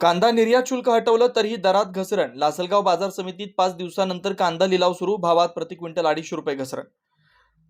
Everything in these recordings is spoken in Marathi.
कांदा निर्यात शुल्क हटवलं तरीही दरात घसरण. लासलगाव बाजार समितीत पाच दिवसानंतर कांदा लिलाव सुरू भावात प्रति क्विंटल अडीचशे रुपये घसरण.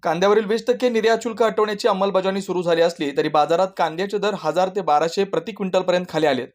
कांद्यावरील वीस टक्के निर्यात शुल्क हटवण्याची अंमलबजावणी सुरू झाली असली तरी बाजारात कांद्याचे दर हजार ते बाराशे प्रति क्विंटलपर्यंत खाली आलेत.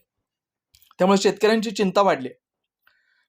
त्यामुळे शेतकऱ्यांची चिंता वाढली.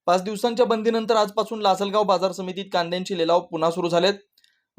पाच दिवसांच्या बंदीनंतर आजपासून लासलगाव बाजार समितीत कांद्यांचे लिलाव पुन्हा सुरू झालेत.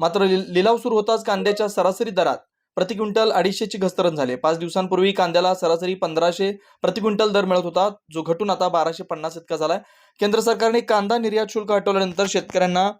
मात्र लि- लिलाव सुरू होताच कांद्याच्या सरासरी दरात प्रति क्विंटल अडीचशेची घसरण झाली. पाच दिवसांपूर्वी कांद्याला सरासरी पंधराशे प्रति क्विंटल दर मिळत होता जो घटून आता बाराशे पन्नास इतका झालाय. केंद्र सरकारने कांदा निर्यात शुल्क हटवल्यानंतर शेतकऱ्यांना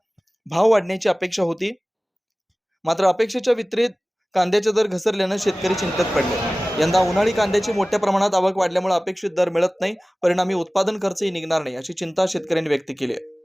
भाव वाढण्याची अपेक्षा होती. मात्र अपेक्षेच्या वितरित कांद्याचे दर घसरल्यानं शेतकरी चिंतेत पडले. यंदा उन्हाळी कांद्याची मोठ्या प्रमाणात आवक वाढल्यामुळे अपेक्षित दर मिळत नाही परिणामी उत्पादन खर्चही निघणार नाही अशी चिंता शेतकऱ्यांनी व्यक्त केली आहे.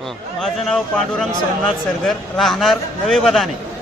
माझं नाव पांडुरंग सोमनाथ सरगर राहणार नवे बदाने.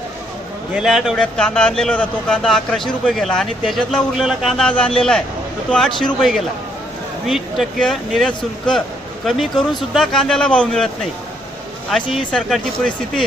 गेल्या आठवड्यात कांदा आणलेला होता तो कांदा अकराशे रुपये गेला आणि त्याच्यातला उरलेला कांदा आज आणलेला आहे तर तो आठशे रुपये गेला. वीस टक्के निर्यात शुल्क कमी करून सुद्धा कांद्याला भाव मिळत नाही. अशी ही सरकारची परिस्थिती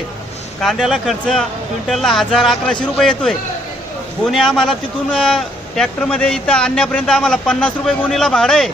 कांद्याला खर्च क्विंटलला हजार अकराशे रुपये येतोय. गोणे आम्हाला तिथून ट्रॅक्टरमध्ये इथं आणण्यापर्यंत आम्हाला पन्नास रुपये गोणीला भाडं आहे.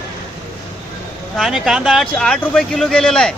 आणि कांदा आठशे आठ रुपये किलो गेलेला आहे.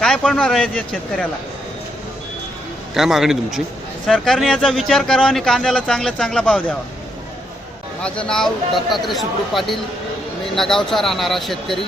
काय पडणार आहे शेतकऱ्याला? काय मागणी तुमची? सरकारने याचा विचार करावा आणि कांद्याला चांगला चांगला भाव द्यावा. माझं नाव दत्तात्रय सुखरू पाटील. मी नगावचा राहणारा शेतकरी.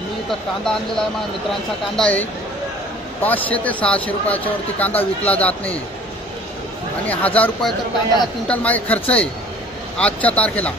मी इथं कांदा आणलेला आहे माझ्या मित्रांचा कांदा आहे. पाचशे ते सहाशे रुपयाच्या वरती कांदा विकला जात नाही. आणि हजार रुपये तर कांद्याला क्विंटल मागे खर्च आहे आजच्या तारखेला.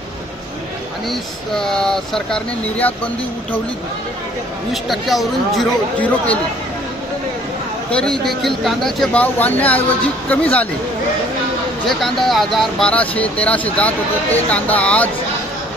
आणि स- सरकारने निर्यात बंदी उठवली वीस टक्क्यावरून झिरो झिरो केली. तरी देखील कांद्याचे भाव वाढण्याऐवजी कमी झाले. जे कांदा हजार बाराशे तेराशे जात होतं ते कांदा आज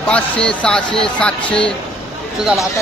पाचशे सहाशे सातशे झालं. आता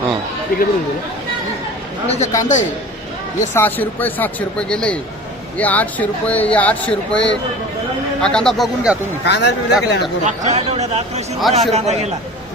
हां इकडे जे कांदा आहे हे सहाशे रुपये सातशे रुपये गेले. हे आठशे रुपये हे आठशे रुपये. हा कांदा बघून घ्या तुम्ही. कांदा आठशे कांदा रुपये.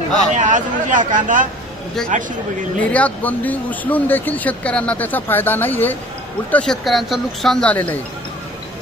हा. आज म्हणजे हा कांदा म्हणजे निर्यात बंदी उचलून देखील शेतकऱ्यांना त्याचा फायदा नाही आहे उलट शेतकऱ्यांचं नुकसान झालेलं आहे.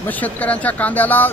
मग शेतकऱ्यांच्या कांद्याला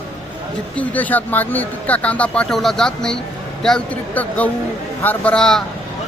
जितकी विदेशात मागणी आहे, तितका कांदा पाठवला जात नाही. त्या व्यतिरिक्त गहू हरभरा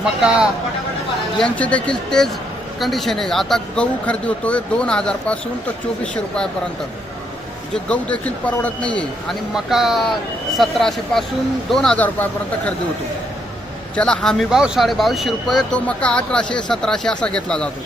मका यांचे देखील तेच कंडिशन आहे. आता गहू खरेदी होतोय दोन हजारपासून तर चोवीसशे रुपयापर्यंत. जे गहू देखील परवडत नाही आहे आणि मका सतराशेपासून दोन हजार रुपयापर्यंत खरेदी होतो. ज्याला हमीभाव साडेबावीसशे रुपये तो मका अठराशे सतराशे असा घेतला जातो.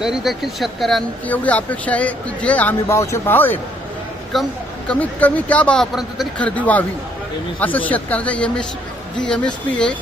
तरी देखील शेतकऱ्यांची एवढी अपेक्षा आहे की जे हमीभावाचे भाव आहेत कम कमीत कमी त्या भावापर्यंत तरी खरेदी व्हावी. असं शेतकऱ्यांचं M S G M S P आहे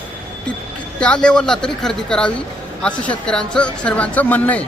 ती त्या लेवलला तरी खरेदी करावी असं शेतकऱ्यांचं सर्वांचं म्हणणं आहे.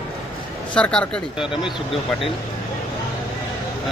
सरकारकडे. रमेश सुखदेव पाटील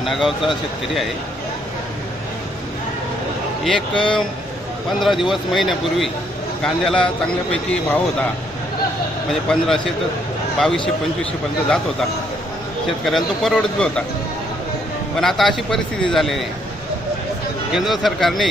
नागावचा शेतकरी आहे. एक पंधरा दिवस महिन्यापूर्वी कांद्याला चांगल्यापैकी भाव होता. म्हणजे पंधराशे तर बावीसशे पंचवीसशेपर्यंत जात होता. शेतकऱ्याला तो परवडत बी होता पण आता अशी परिस्थिती झालेली आहे. केंद्र सरकारने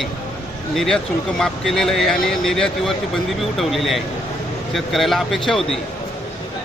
निर्यात शुल्क माफ केलेलं आहे आणि निर्यातीवरती बंदी बी उठवलेली आहे. शेतकऱ्याला अपेक्षा होती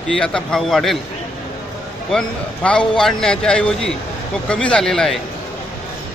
की आता भाव वाढेल. पण भाव वाढण्याच्या ऐवजी तो कमी झालेला आहे.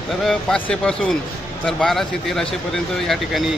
तर पाचशेपासून तर बाराशे तेराशेपर्यंत या ठिकाणी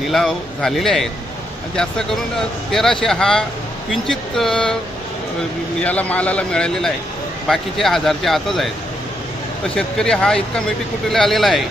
लिलाव झालेले आहेत. आणि जास्त करून तेराशे हा किंचित याला मालाला मिळालेला आहे. बाकीचे हजारच्या आतच आहेत. तर शेतकरी हा इतका मेटीकुटीला आलेला आहे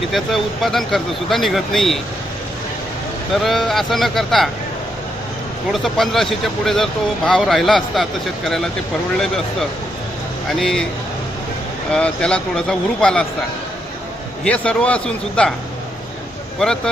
की त्याचं उत्पादन खर्चसुद्धा निघत नाही आहे तर असं न करता थोडंसं पंधराशेच्या पुढे जर तो भाव राहिला असता तर शेतकऱ्याला ते परवडलं बी असतं. आणि त्याला थोडासा हुरूप आला असता. हे सर्व असूनसुद्धा परत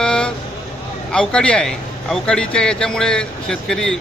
अवकाळी आहे. अवकाळीच्या याच्यामुळे शेतकरी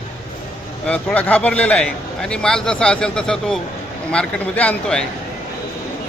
थोडा घाबरलेला आहे. आणि माल जसा असेल तसा तो मार्केटमध्ये आणतो आहे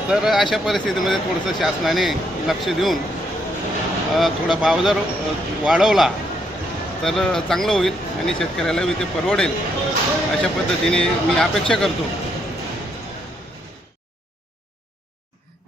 तर अशा परिस्थितीमध्ये थोडंसं शासनाने लक्ष देऊन थोडा भाव जर वाढवला तर चांगलं होईल आणि शेतकऱ्याला ते परवडेल अशा पद्धतीने मी अपेक्षा करतो.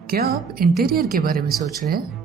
क्या आप इंटीरियर के बारे में सोच रहे हैं?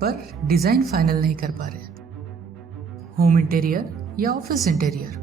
पर डिज़ाइन फाइनल नहीं कर पा रहे होम इंटीरियर या ऑफ़िस इंटीरियर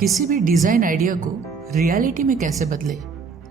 किसी भी डिज़ाइन आइडिया को रियलिटी में कैसे बदले,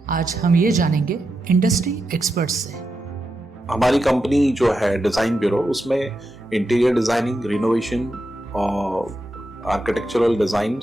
आज हम ये जानेंगे इंडस्ट्री एक्सपर्ट्स से। हमारी कंपनी जो है डिज़ाइन ब्यूरो उसमें इंटीरियर डिज़ाइनिंग रिनोवेशन और architectural design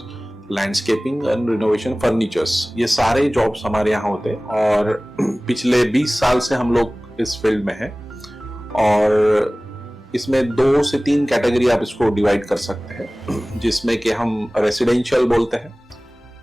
landscaping and renovation furnitures ये सारे जॉब्स हमारे यहाँ होते हैं और पिछले 20 साल से हम लोग इस फ़ील्ड में हैं। और इसमें दो से तीन कैटेगरी आप इसको डिवाइड कर सकते हैं जिसमें कि हम रेसिडेंशियल बोलते हैं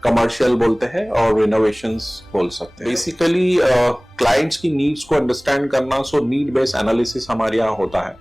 कमर्शियल बोलते हैं और रिनोवेशंस बोल सकते हैं। बेसिकली क्लाइंट्स की नीड्स को अंडरस्टैंड करना सो नीड बेस्ड एनालिसिस हमारे यहाँ होता है।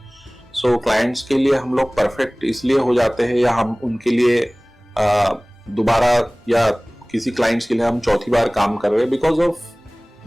सो so, क्लाइंट्स के लिए हम लोग परफेक्ट इसलिए हो जाते हैं या हम उनके लिए uh, दोबारा या किसी क्लाइंट्स के लिए हम चौथी बार काम कर रहे हैं because of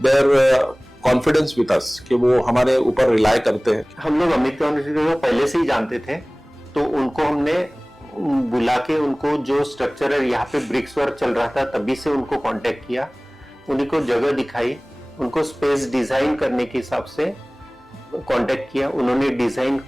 their confidence with us कि वो हमारे ऊपर रिलाई करते हैं। हम लोग अमित को पहले से ही जानते थे तो उनको हमने बुला के उनको जो स्ट्रक्चर है, यहाँ पे ब्रिक्स वर्क चल रहा था, तभी से उनको कांटेक्ट किया। उन्हीं को जगह दिखाई, उनको स्पेस डिज़ाइन करने के हिसाब से कांटेक्ट किया। उन्होंने डिज़ाइन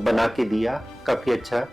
बना के दिया, काफ़ी अच्छा।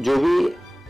जो भी